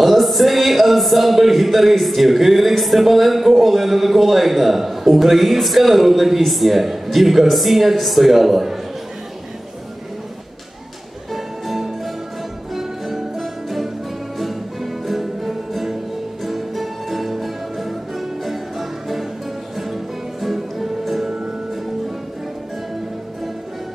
А на сцені ансамбль гітаристів, керівник Степаненко Олена Миколаївна, українська народна пісня. Дівка в сінях стояла.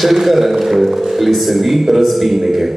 Шинкаренко, лісові розбійники.